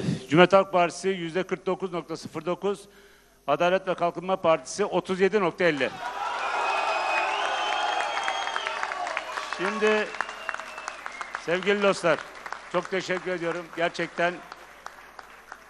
Cumhuriyet Halk Partisi yüzde 49.09, Adalet ve Kalkınma Partisi 37.50. Şimdi sevgili dostlar çok teşekkür ediyorum. Gerçekten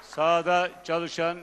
sahada çalışan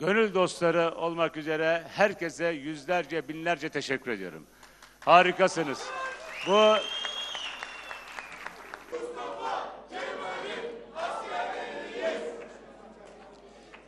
gönül dostları olmak üzere herkese yüzlerce binlerce teşekkür ediyorum. Harikasınız. Bu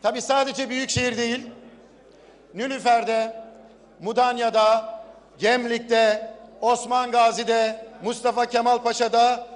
Tabi sadece Büyükşehir değil, Nülüfer'de, Mudanya'da, Gemlik'te, Osman Gazi'de, Mustafa Kemal Paşa'da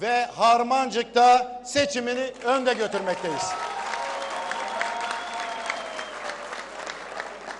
ve Harmancık'ta seçimini önde götürmekteyiz.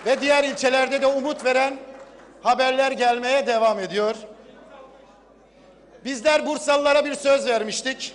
Ve diğer ilçelerde de umut veren haberler gelmeye devam ediyor. Bizler Bursalılara bir söz vermiştik.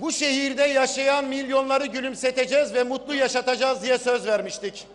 Bu şehirde yaşayan milyonları gülümseteceğiz ve mutlu yaşatacağız diye söz vermiştik.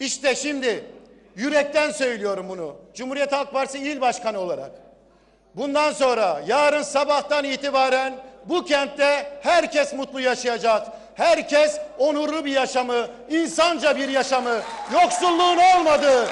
İşte şimdi yürekten söylüyorum bunu. Cumhuriyet Halk Partisi İl Başkanı olarak. Bundan sonra yarın sabahtan itibaren bu kentte herkes mutlu yaşayacak. Herkes onurlu bir yaşamı, insanca bir yaşamı, yoksulluğun olmadığı,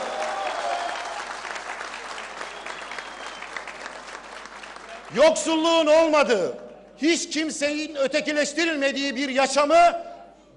yoksulluğun olmadığı, hiç kimsenin ötekileştirilmediği bir yaşamı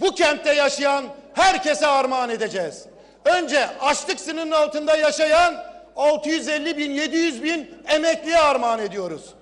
bu kentte yaşayan herkese armağan edeceğiz. Önce açlık sınırının altında yaşayan 650 bin, 700 bin emekliye armağan ediyoruz.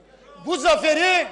Bu zaferi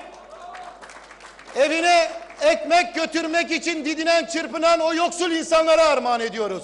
evine ekmek götürmek için didinen, çırpınan o yoksul insanlara armağan ediyoruz.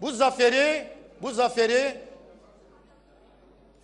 Bu zaferi, bu zaferi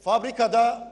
fabrikada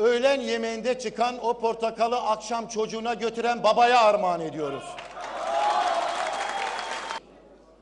öğlen yemeğinde çıkan o portakalı akşam çocuğuna götüren babaya armağan ediyoruz.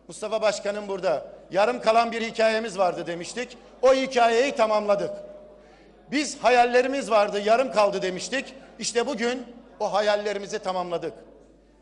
Mustafa Başkanım burada. Yarım kalan bir hikayemiz vardı demiştik. O hikayeyi tamamladık. Biz hayallerimiz vardı, yarım kaldı demiştik. İşte bugün o hayallerimizi tamamladık.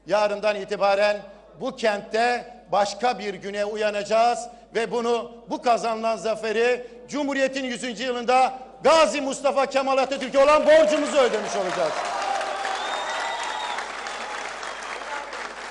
Yarından itibaren bu kentte başka bir güne uyanacağız ve bunu bu kazanılan zaferi Cumhuriyet'in 100. yılında Gazi Mustafa Kemal Atatürk'e olan borcumuzu ödemiş olacağız.